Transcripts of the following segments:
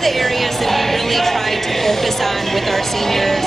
the areas that we really try to focus on with our seniors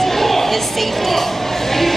is safety.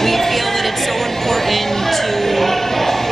We feel that it's so important to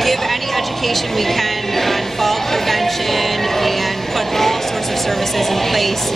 give any education we can on fall prevention and put all sorts of services in place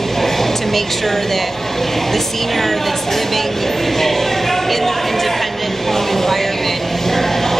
to make sure that the senior that's living in their independent home environment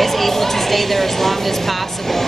is able to stay there as long as possible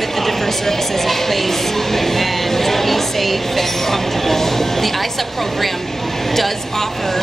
with the different services in place and safe and comfortable. The EISEP program does offer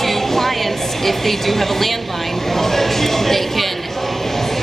to clients, if they do have a landline, they can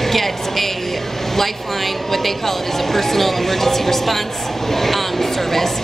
get a lifeline, what they call it is a personal emergency response um, service,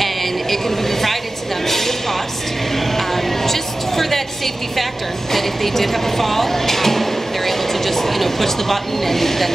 and it can be provided to them free of cost, um, just for that safety factor, that if they did have a fall, um, they're able to just, you know, push the button and then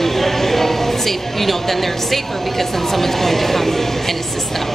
um, safe, you know, then they're safer because then someone's going to come and assist them.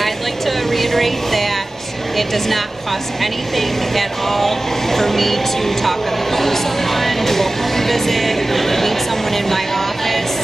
I'd like to reiterate that it does not cost anything at all for me to talk on the phone with someone, do a home visit, meet someone in my office,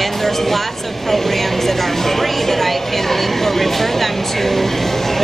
and there's lots of programs that are free that I can link or refer them to,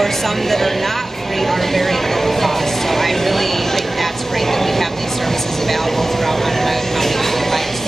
or some that are not free are very low cost. So I really think that's great that we have these services available throughout Onondaga County clients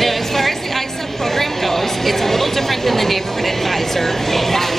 Now, as far as the EISEP program goes, it's a little different than the neighborhood advisor. Um,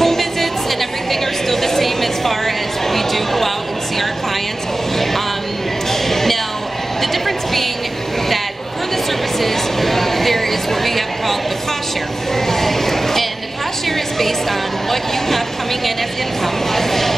home visits and everything are still the same as far as we do go out and see our clients. Um, now, the difference being that for the services, there is what we have called the cost share. And the cost share is based on what you have coming in as income,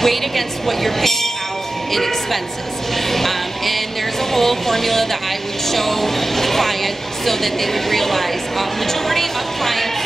weighed against what you're paying out in expenses. Um, and there's a whole formula that I would show the client so that they would realize uh, majority of clients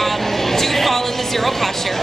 um, do fall in the zero cost share.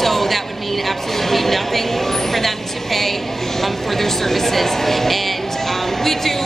So that would mean absolutely nothing for them to pay um, for their services. And um, we do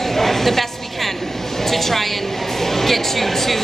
the best we can to try and get you to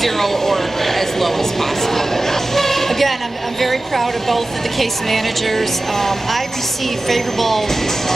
zero or as low as possible. Again, I'm, I'm very proud of both of the case managers. Um, I receive favorable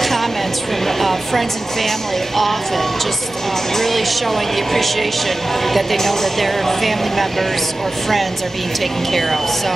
comments from uh, friends and family often, just um, really showing the appreciation that they know that their family members or friends are being taken care of. So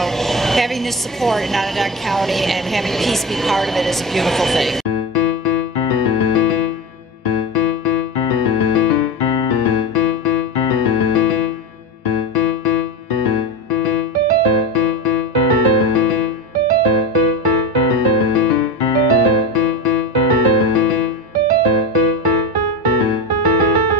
having this support in Onondaga County and having PEACE be part of it is a beautiful thing.